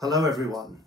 Hello, everyone.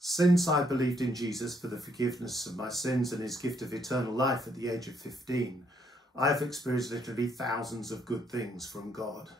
Since I believed in Jesus for the forgiveness of my sins and his gift of eternal life at the age of 15, I have experienced literally thousands of good things from God.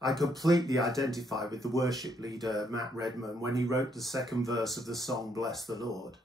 I completely identify with the worship leader Matt Redman when he wrote the second verse of the song Bless the Lord.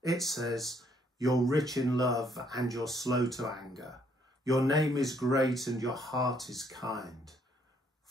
It says, You're rich in love and you're slow to anger. Your name is great and your heart is kind.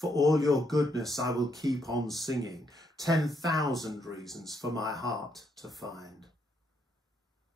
For all your goodness I will keep on singing, 10,000 reasons for my heart to find.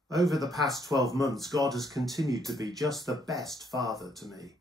Over the past 12 months, God has continued to be just the best father to me.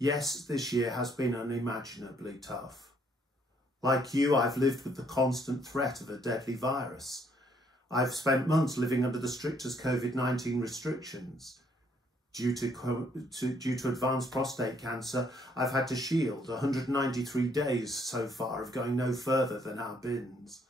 Yes, this year has been unimaginably tough. Like you, I've lived with the constant threat of a deadly virus. I've spent months living under the strictest COVID-19 restrictions. Due to, to, due to advanced prostate cancer, I've had to shield 193 days so far of going no further than our bins.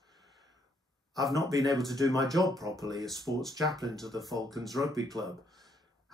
I've not been able to do my job properly as sports chaplain to the Falcons Rugby Club,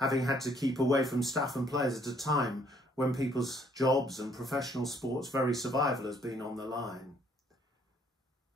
having had to keep away from staff and players at a time when people's jobs and professional sports very survival has been on the line.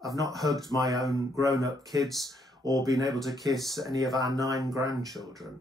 I've not hugged my own grown-up kids or been able to kiss any of our nine grandchildren.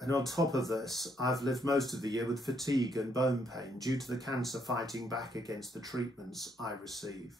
And on top of this, I've lived most of the year with fatigue and bone pain due to the cancer fighting back against the treatments I receive.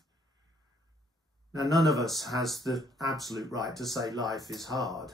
Now, none of us has the absolute right to say life is hard,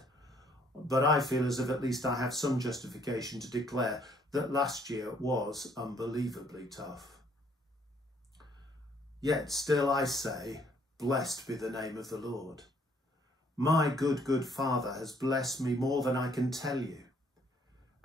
but I feel as if at least I have some justification to declare that last year was unbelievably tough. Yet still I say, blessed be the name of the Lord. My good, good Father has blessed me more than I can tell you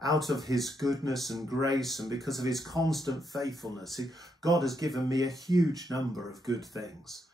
out of his goodness and grace and because of his constant faithfulness, God has given me a huge number of good things,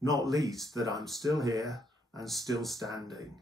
not least that I'm still here and still standing.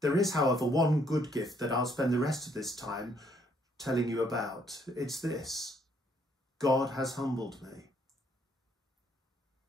There is, however, one good gift that I'll spend the rest of this time telling you about. It's this. God has humbled me.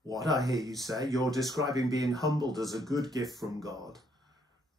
What I hear you say, you're describing being humbled as a good gift from God.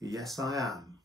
Yes, I am.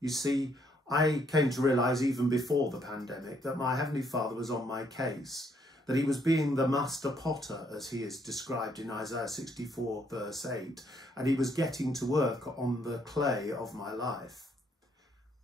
You see, I came to realise even before the pandemic that my Heavenly Father was on my case, that he was being the master potter, as he is described in Isaiah 64 verse 8, and he was getting to work on the clay of my life.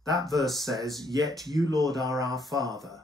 That verse says, Yet you, Lord, are our Father.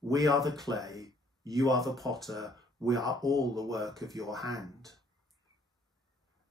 We are the clay, you are the potter, we are all the work of your hand.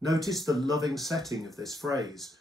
Notice the loving setting of this phrase.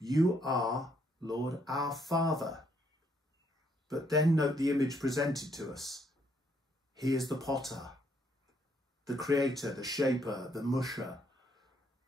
You are Lord our Father. But then note the image presented to us. He is the potter, the creator, the shaper, the musher,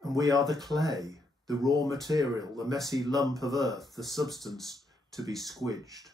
and we are the clay, the raw material, the messy lump of earth, the substance to be squidged.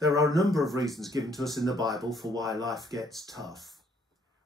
There are a number of reasons given to us in the Bible for why life gets tough.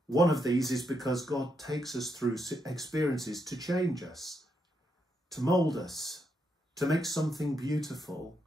One of these is because God takes us through experiences to change us, to mould us, to make something beautiful,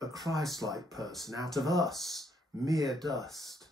a Christ-like person out of us, mere dust.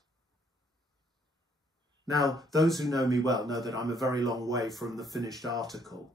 Now, those who know me well know that I'm a very long way from the finished article.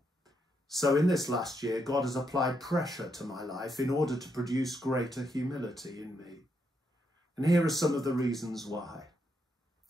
So in this last year, God has applied pressure to my life in order to produce greater humility in me. And here are some of the reasons why.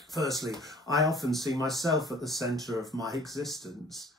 Firstly, I often see myself at the centre of my existence.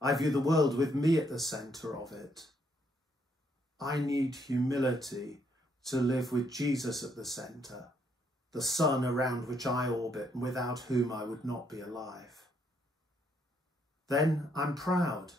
I view the world with me at the centre of it. I need humility to live with Jesus at the centre, the sun around which I orbit and without whom I would not be alive. Then I'm proud.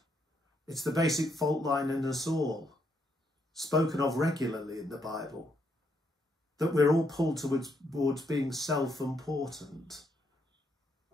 It's the basic fault line in us all, spoken of regularly in the Bible, that we're all pulled towards, towards being self-important.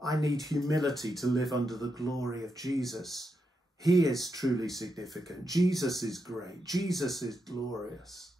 I need humility to live under the glory of Jesus he is truly significant. Jesus is great. Jesus is glorious.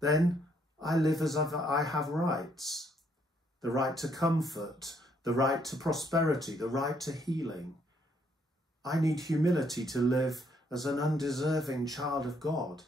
Then I live as I have rights. The right to comfort, the right to prosperity, the right to healing. I need humility to live as an undeserving child of God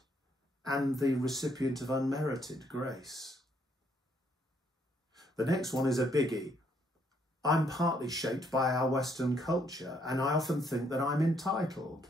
and the recipient of unmerited grace. The next one is a biggie. I'm partly shaped by our Western culture and I often think that I'm entitled.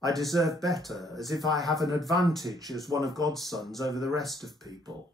I deserve better, as if I have an advantage as one of God's sons over the rest of people.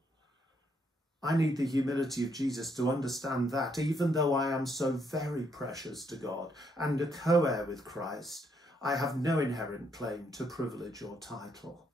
I need the humility of Jesus to understand that even though I am so very precious to God and a co heir with Christ, I have no inherent claim to privilege or title.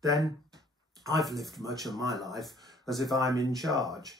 Then I've lived much of my life as if I'm in charge.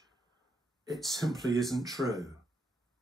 It simply isn't true.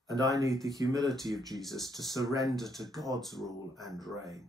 And I need the humility of Jesus to surrender to God's rule and reign.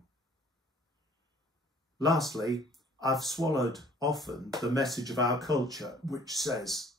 Lastly, I've swallowed often the message of our culture, which says,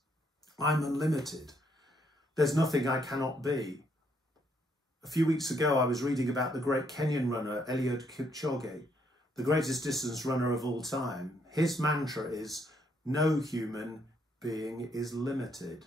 I'm unlimited. There's nothing I cannot be. A few weeks ago, I was reading about the great Kenyan runner, Eliud Kipchoge, the greatest distance runner of all time. His mantra is, no human being is limited.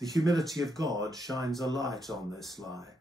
The humility of God shines a light on this lie.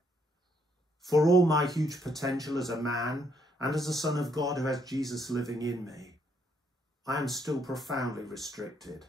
For all my huge potential as a man and as a son of God who has Jesus living in me, I am still profoundly restricted,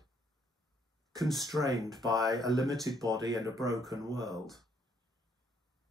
constrained by a limited body and a broken world.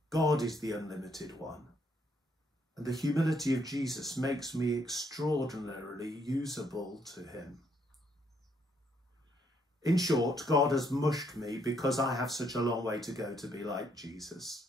God is the unlimited one, and the humility of Jesus makes me extraordinarily usable to him. In short, God has mushed me because I have such a long way to go to be like Jesus.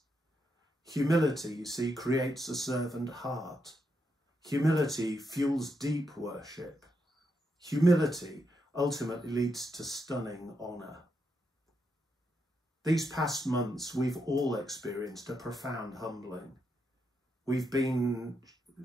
Humility, you see, creates a servant heart. Humility fuels deep worship. Humility ultimately leads to stunning honour. These past months, we've all experienced a profound humbling. We've been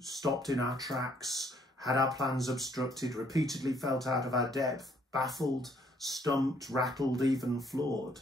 stopped in our tracks, had our plans obstructed, repeatedly felt out of our depth, baffled, stumped, rattled, even floored,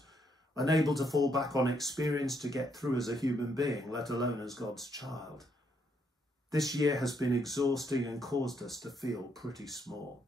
unable to fall back on experience to get through as a human being, let alone as God's child. This year has been exhausting and caused us to feel pretty small.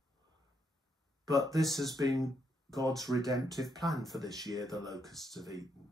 But this has been God's redemptive plan for this year, the locusts of Eden.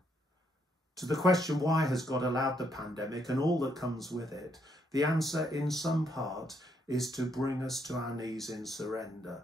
To the question, why has God allowed the pandemic and all that comes with it, the answer in some part is to bring us to our knees in surrender.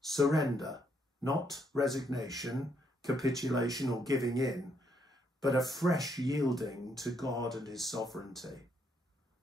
Surrender, not resignation, capitulation or giving in, but a fresh yielding to God and his sovereignty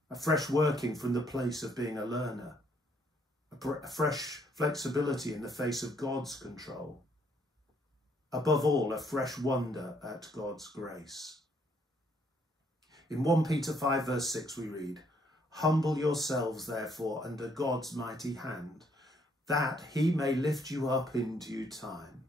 a fresh working from the place of being a learner, a, fresh flexibility in the face of God's control. Above all, a fresh wonder at God's grace. In 1 Peter 5 verse 6 we read, Humble yourselves therefore under God's mighty hand, that he may lift you up in due time.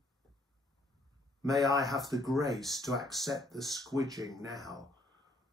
May I have the grace to accept the squidging now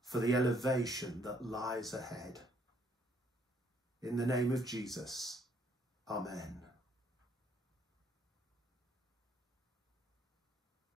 for the elevation that lies ahead. In the name of Jesus, Amen.